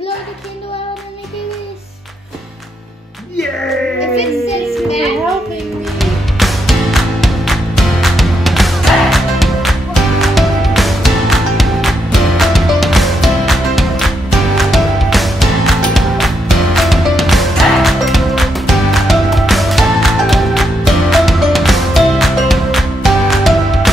blow the candle out and make a wish. Yay! If it says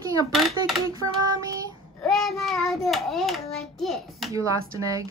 making a birthday cake for mommy? When I do it like this. You lost an egg.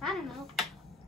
I don't know.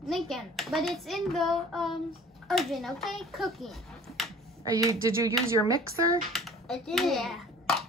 Lincoln, but it's in the um oven, okay? Cooking. Are you? Did you use your mixer? I did. Yeah.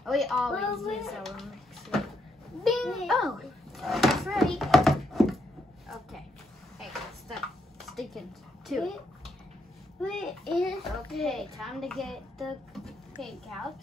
We always use our mixer. Bing. Oh, it's ready. Okay. Hey, stop sticking to it. Wait, is okay. Time to get the cake out.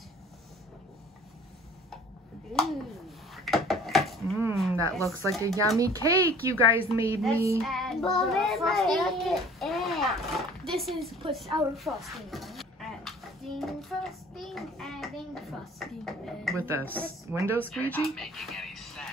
Ooh. Mmm, that looks like a yummy cake you guys made Let's me. add the frosting. This is push our frosting. Adding frosting, adding frosting. With a s- window squeegee?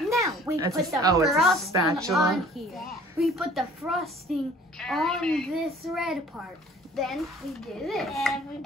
Now we That's put a- the oh, frosting on here. We put the frosting on this red part. Then we do this,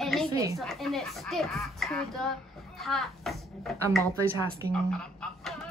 and it gets, and it sticks to the hot. A multitasking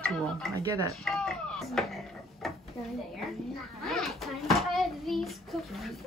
tool. I get it. There. Now time to add these cookies.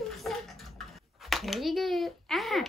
There you go. Ah,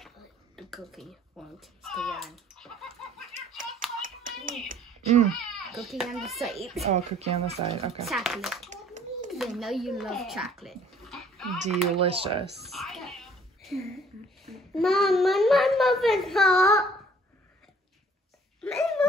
the cookie won't stay on. Mm. Cookie on the side. Oh, a cookie on the side. Okay. Chocolate. They know you love chocolate. Delicious. Mom, my mother's hot.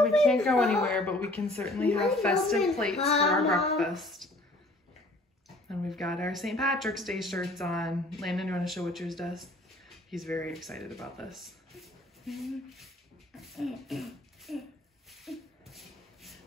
We can't go anywhere, but we can certainly have festive plates for our breakfast. And we've got our St. Patrick's Day shirts on. Landon, you want to show what yours does? He's very excited about this.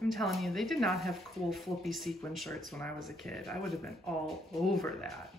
I'm telling you, they did not have cool flippy sequin shirts when I was a kid. I would have been all over that.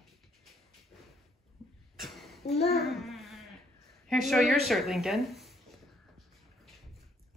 Here, show your shirt, Lincoln.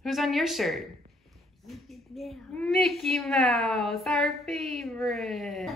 Who's on your shirt? Mickey Mouse, our favorite.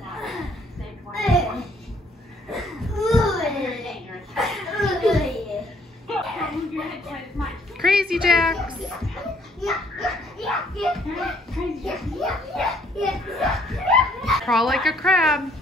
Crazy Jacks. Crawl like a crab.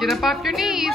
Get up off your knees.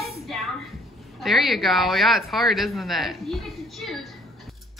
There you go. Yeah, it's hard, isn't it?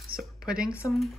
So we're putting some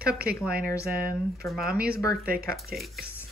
cupcake liners in for mommy's birthday cupcakes.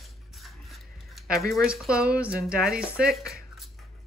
Everywhere's closed and daddy's sick,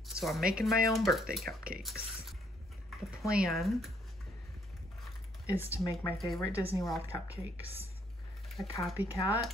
so I'm making my own birthday cupcakes. The plan is to make my favorite Disney World cupcakes. A copycat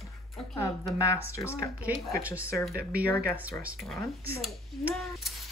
of the Master's Cupcake, which is served at Be Our Guest restaurant.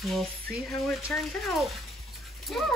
We'll see how it turns out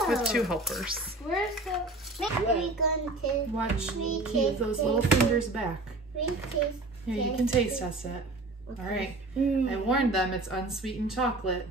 with two helpers. Where's the? We're going to Watch We keep those little fingers back. taste. Yeah, you can taste test it. All right. I warned them it's unsweetened chocolate.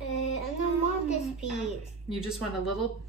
Uh, I don't want this piece. You just want a little.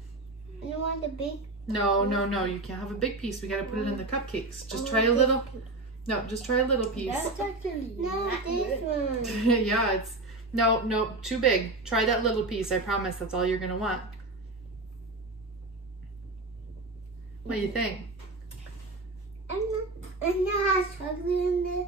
I don't want the big. No, no, no. You can't have a big piece. We got to put it in the cupcakes. Just try a little. No, just try a little piece. That's actually no, this one. yeah, it's. No, no, too big. Try that little piece. I promise that's all you're going to want. What do you think? I'm not. I'm not chocolate in there.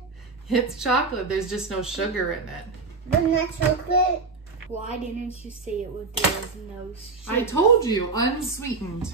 It's chocolate. There's just no sugar in it. But not chocolate. Why didn't you say it with there was no sugar? I told you, unsweetened.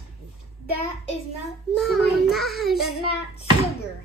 That is not No, sweet. not. That's not sugar.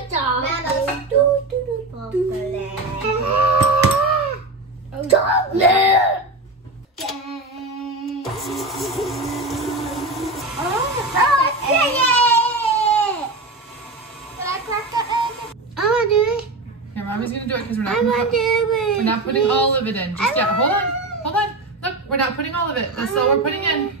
putting all of it in just yet. Hold on, hold on. Look, we're not putting all of it. That's all we're putting in.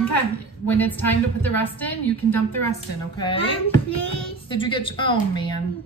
Okay. When it's time to put the rest in, you can dump the rest in, okay? Please. Did you get, oh man.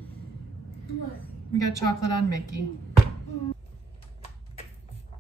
We got chocolate on Mickey.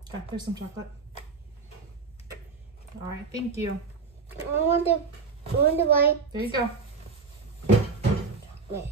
Okay, there's some chocolate. All right, thank you. I want the, I want the buy There you go. chocolate.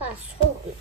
Ah, chocolate.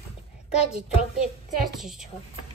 Got your chocolate. Got your chocolate.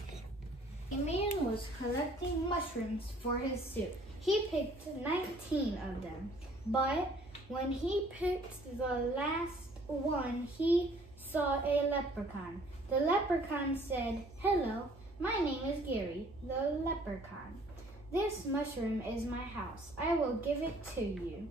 A man was collecting mushrooms for his soup. He picked 19 of them, but when he picked the last one, he saw a leprechaun. The leprechaun said, Hello, my name is Gary, the leprechaun. This mushroom is my house. I will give it to you.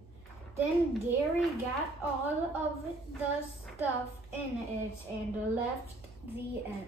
Then Gary got all of the stuff in it and left the end.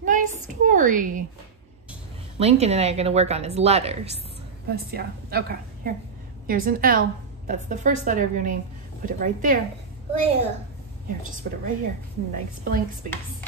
Nice story. Lincoln and I are gonna work on his letters. That's, yeah, okay, here. Here's an L. That's the first letter of your name. Put it right there. Where? Here, just put it right here. Nice blank space.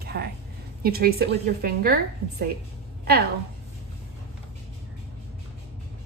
Okay. You trace it with your finger and say L.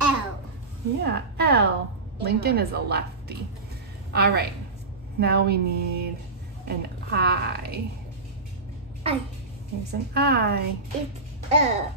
L. Yeah, L. Lincoln is a lefty. All right. Now we need an I. I. Here's an I. It's L.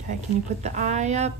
Okay, can you put the eye up?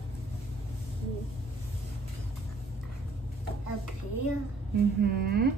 Up here. Mm-hmm.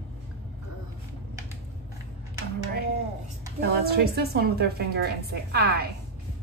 All right. Now let's trace this one with our finger and say I.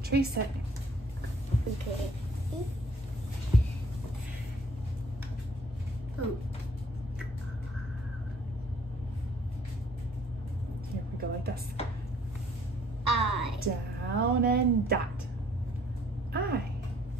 Trace it. Okay. Oh, Here we go like this. Down and dot. I.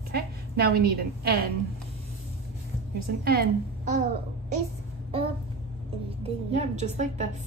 Okay. Now we need an N. Here's an N. Oh, it's up and then. Yeah, just like this.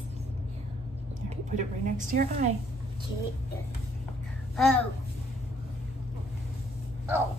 Here, put it right next to your eye. Okay. Oh. Oh.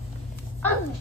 Oh.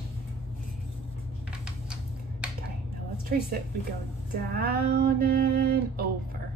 Okay, now let's trace it. We go down and over.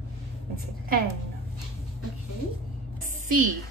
And say N. Okay. C.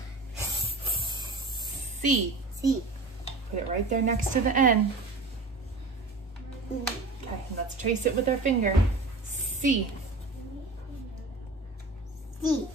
C. C. Put it right there next to the N. Okay, and let's trace it with our finger. C. C.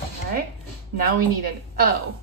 Okay. Now we need an O.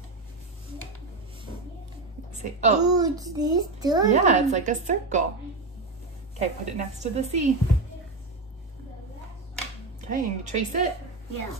Say O. Oh, it's this. Yeah, it's like a circle. Okay, put it next to the C. Okay, and you trace it. Yeah.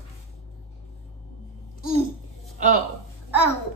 E. O. Oh.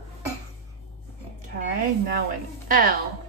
Okay, now an L.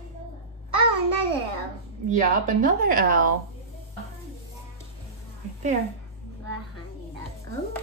Oh, another L. Yup, another L. Right there. Behind that O.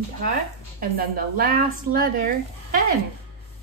Okay, and then the last letter, N.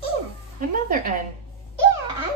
Yeah. Another N. Yeah.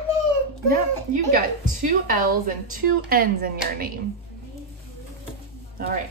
Yep, you've got two L's and two N's in your name. All right,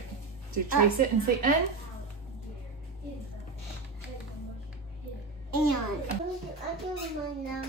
do trace it and say N.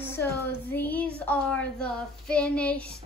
So these are the finished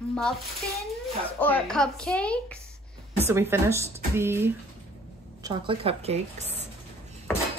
muffins or Cupcakes. cupcakes. So we finished the chocolate cupcakes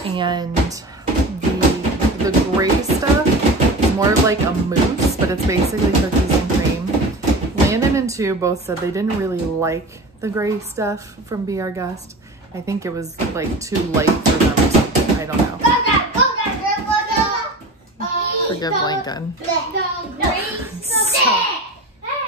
and the the gray stuff is more of like a mousse, but it's basically cookies and cream. Landon and two both said they didn't really like the gray stuff from Be Our Guest. I think it was like too light for them or something. I don't know. Forgive Lincoln. The gray stuff.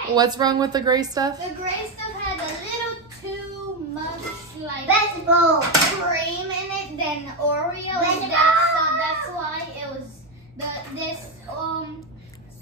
So, what's wrong with the gray stuff? The gray stuff had a little too much like Basketball. cream in it than Oreo. Let's and that's, so that's why it was the this um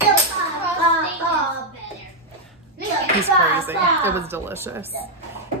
frosting is better. He's crazy. It was delicious.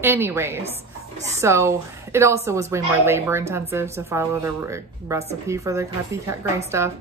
Anyways, so it also was way more labor intensive to follow the re- recipe for the copycat gray stuff.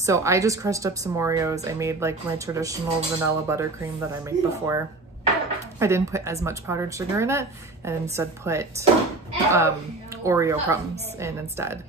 So I just crushed up some Oreos. I made like my traditional vanilla buttercream that I make before. I didn't put as much powdered sugar in it and instead put um, Oreo crumbs in instead.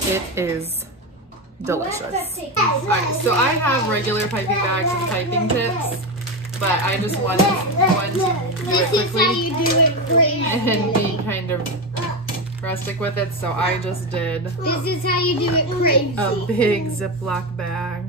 It is delicious. Alright, so I have regular piping bags and piping tips, but I just wanted one to do it This is how quickly you do it crazy. and be kind of rustic with it, so I just did This is how you do it crazy. a big Ziploc bag.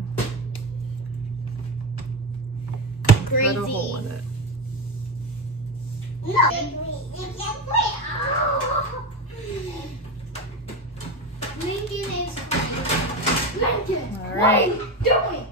Cut a hole in it. Lincoln is Lincoln. All What are you doing?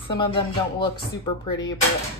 Some of them don't look super pretty, but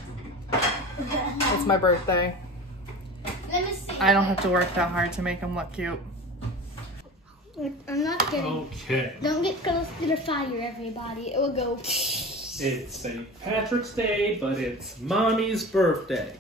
it's my birthday. Let me see. I don't have to work that hard to make them look cute. I'm not kidding. Okay. Don't get close to the fire, everybody. It will go. It's St. Patrick's Day, but it's mommy's birthday.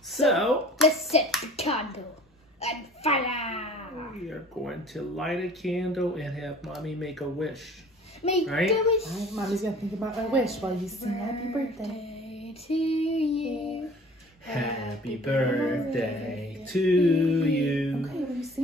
So, Let's set the candle and fire. we are going to light a candle and have mommy make a wish. Make Right? a wish. Mommy's gonna think about my wish while you sing happy birthday. Birthday to you. Happy birthday to you.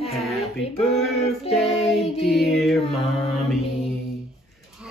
Happy birthday, dear mommy.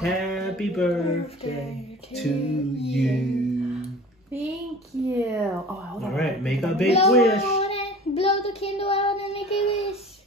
Happy birthday to you. Thank you. Oh, hold All right, make a big Blow wish. on it. Blow the candle out and make a wish.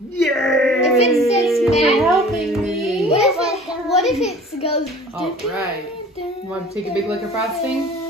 Yay! If it says back, helping me. what if it, what if it goes? All right. You want to take a big look at frosting?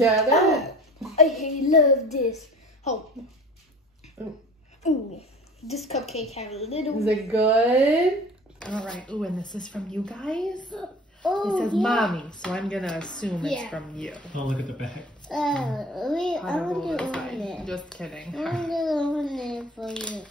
Yeah, that. I love this. Oh. Ooh. This cupcake has a little. Is it good? All right. Ooh, and this is from you guys. Oh, It says mommy, so I'm gonna assume it's from you. Oh, look at the back. Uh, wait, I I don't want know to what open it. Just kidding. I want to open it for you.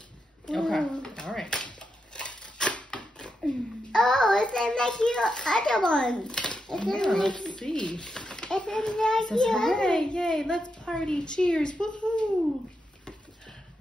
Okay. All right. Oh, it's a like your other one. It's Yeah, a like, let's see. It's a like It says, hooray, yay, let's party, cheers, woohoo.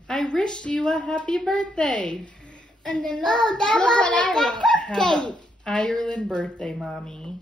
I wish you a happy birthday. And then look, Oh, look that what I one wrote. was a cupcake. Ireland birthday, mommy.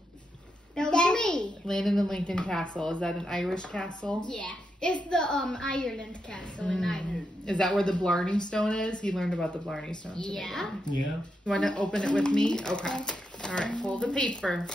That was That's- me. Landon and Lincoln Castle. Is that an Irish castle? Yeah, it's the um Ireland castle in Ireland. Is that where the Blarney Stone is? He learned about the Blarney Stone. today. Yeah. Yeah. You want to open it with me? Okay. All right. Hold the paper.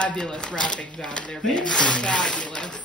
Fabulous wrapping job there, baby. Thank you. Fabulous.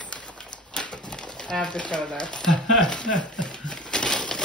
I have to show this.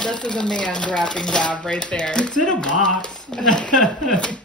This is a man's wrapping job right there. it's in a box. I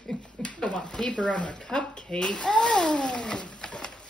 don't want paper on a cupcake. Oh.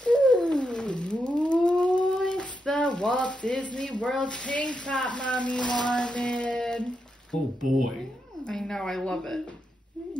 Ooh. Ooh, it's the Walt Disney World tank top mommy wanted. oh boy. I know, I love it.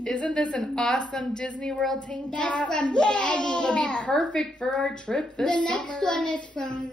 Isn't this an awesome Disney World tank top? That's top? from Yeah. It'll be perfect for our trip this The summer. next one is from.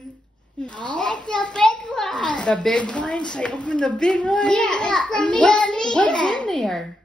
No. That's a big one. The big one? Should I open the big one? Yeah, it's from me. What's, what's in there?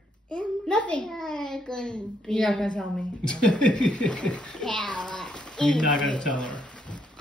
Nothing. Not gonna be You're not gonna tell me. You're not gonna tell her.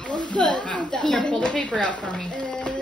We'll put the- Here, pull the paper out for me. Uh,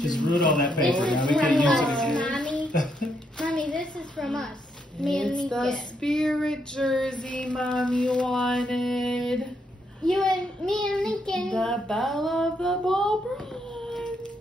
Just root all that This paper. is Now we from can't us, use uh, mommy. it Mommy, this is from us. Me and It's the Lincoln. spirit jersey mommy wanted. You and me and Lincoln. The bell of the ball bronze.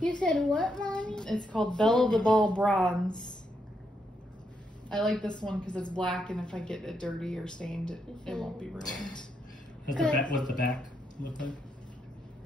You said what, mommy? It's called bell of the Ball Bronze. I like this one because it's black, and if I get it dirty or stained, it, it won't be ruined. What's the back? What's the back look like?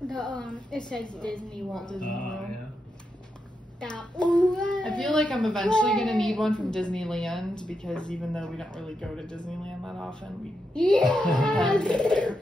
The um, it says Disney Walt World. Disney Oh World. yeah. That- ooh, I feel like I'm eventually gonna need one from Disneyland because even though we don't really go to Disneyland that often, we have been there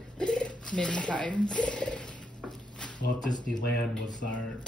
many times. Walt Disneyland was our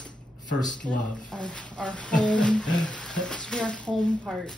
first love. Our, our home, our home park.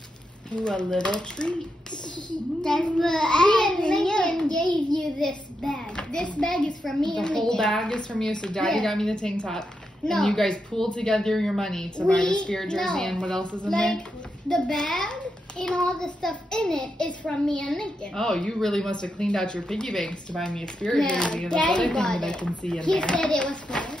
Ooh, a little treat. That's Me what and I Lincoln gave you this bag. This bag is from me The and whole Lincoln. bag is from you, so Daddy Yeah. got me the tank top. No. And you guys pooled together your money to buy the spirit jersey no. and what else is in there? Like the bag and all the stuff in it is from me and Lincoln. Oh, you really must have cleaned out your piggy banks to buy me a spirit Yeah, jersey and this Daddy other thing bought that I can see in He there. said it was for us.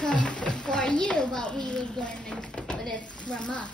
come for you, but we were going to put it from us.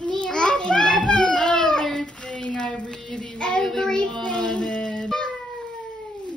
Me and Other thing I really, really Everything. wanted.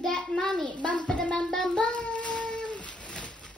That mommy. Bum ba bum bum bum.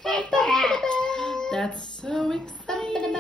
Bum, ba, bum. That's so exciting.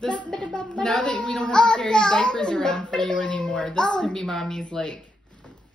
This, bum, ba, da, bum, ba, now that we don't have to carry Oh, diapers around for you anymore, this Oh. can be mommy's like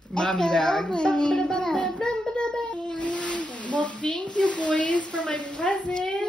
mommy bag. open Bum, ba, da, it bum, up. bum, bum, ba, da, bum. Well, thank you boys for my present.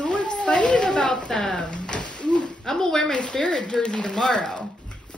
Yeah, wow. I'm so excited about them. I'm gonna wear my spirit jersey tomorrow.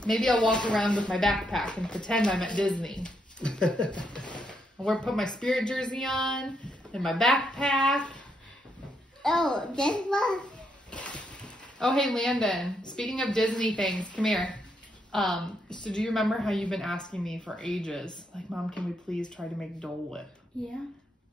Maybe I'll walk around with my backpack and pretend I'm at Disney. I'll wear, put my spirit jersey on and my backpack. Oh, this one. Oh, hey, Landon. Speaking of Disney things, come here. Um, so do you remember how you've been asking me for ages? Like, Mom, can we please try to make Dole Whip? Yeah.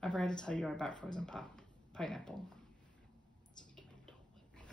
I forgot to tell you I bought frozen pop pineapple. So we can make Dole Whip.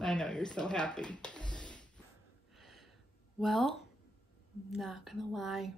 I know, you're so happy. Well, not gonna lie.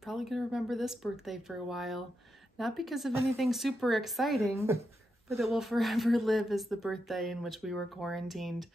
Probably gonna remember this birthday for a while. Not because of anything super exciting, but it will forever live as the birthday in which we were quarantined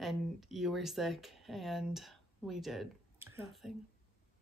and you were sick and we did nothing.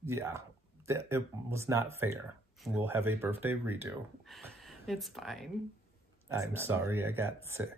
Yeah, it was not fair. We'll have a birthday redo. It's fine. I'm sorry I got sick.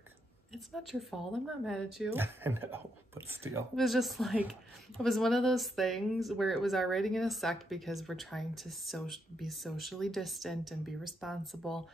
It's not your fault. I'm not mad at you. I know, but still. It was just like, it was one of those things where it was already going to suck because we're trying to so- be socially distant and be responsible.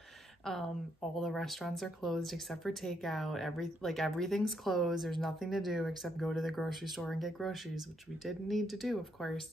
Um, all the restaurants are closed except for takeout. Every like everything's closed. There's nothing to do except go to the grocery store and get groceries, which we didn't need to do, of course.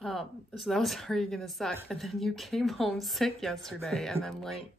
Um, so that was already gonna suck. And then you came home sick yesterday, and I'm like,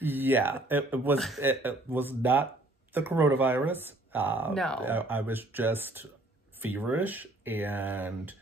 Yeah, it, it was it, it was not the coronavirus. Uh, No. I, I was just feverish, and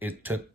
it took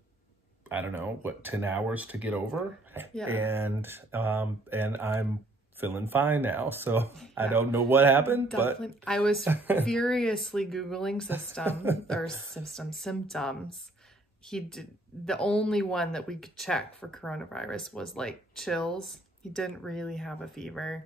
I don't know what ten hours to get over, yeah. and um and I'm feeling fine now. So I don't know what happened, but I was furiously Googling system or system symptoms. He did the only one that we could check for coronavirus was like chills. He didn't really have a fever.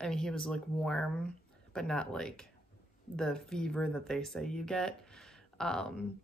I mean, he was like warm, but not like the fever that they say you get. Um,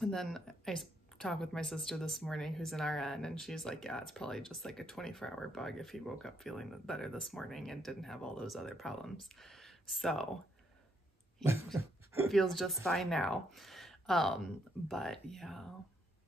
and then I talked with my sister this morning, who's an RN, and she's like, "Yeah, it's probably just like a 24 hour bug if he woke up feeling better this morning and didn't have all those other problems." So he feels just fine now. Um, but yeah,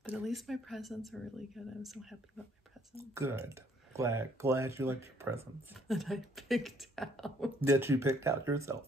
but at least my presents are really good. I'm so happy about my presents good. Glad glad you liked your presents. that I picked out. that you picked out yourself.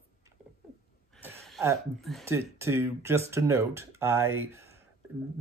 Uh, to, to just to note, I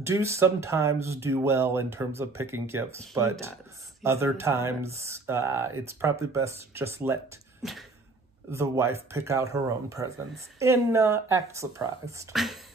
do sometimes do well in terms of picking gifts, he but does. Other times uh, it's probably best to just let the wife pick out her own presents and uh, act surprised.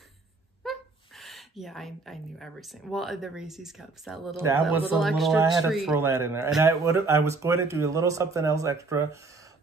Yeah, I, I knew every single. Well, uh, the Reese's cups, that little That that was little a little. extra I had treat. to throw that in there, and I would. I was going to do a little something else extra,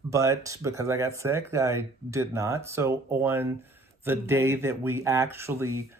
but because I got sick, I did not. So on the day that we actually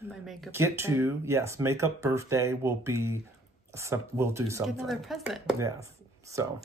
get birthday. to, yes, makeup birthday will be. Some, we'll do Get something. another present. Yes. So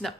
No,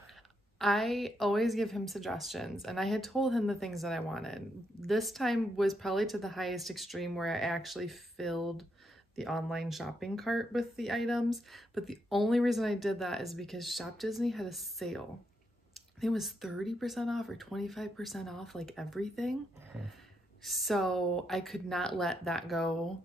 I always give him suggestions, and I had told him the things that I wanted. This time was probably to the highest extreme where I actually filled the online shopping cart with the items. But the only reason I did that is because Shop Disney had a sale. It was 30% off or 25% off, like everything. Mm-hmm. So I could not let that go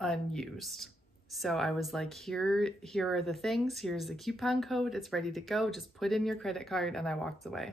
unused. So I was like, here, here are the things. Here's the coupon code. It's ready to go. Just put in your credit card. And I walked away.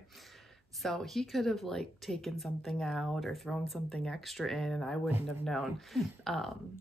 So he could have like taken something out or thrown something extra in and I wouldn't have known. Um,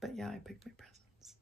but yeah, I picked my presents.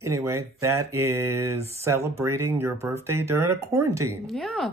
anyway, that is celebrating your birthday during a quarantine. Yeah.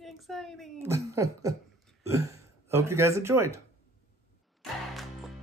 Exciting. Hope you guys enjoyed.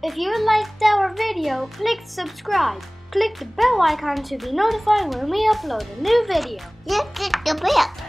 If you liked our video, click subscribe. Click the bell icon to be notified when we upload a new video. Just click the bell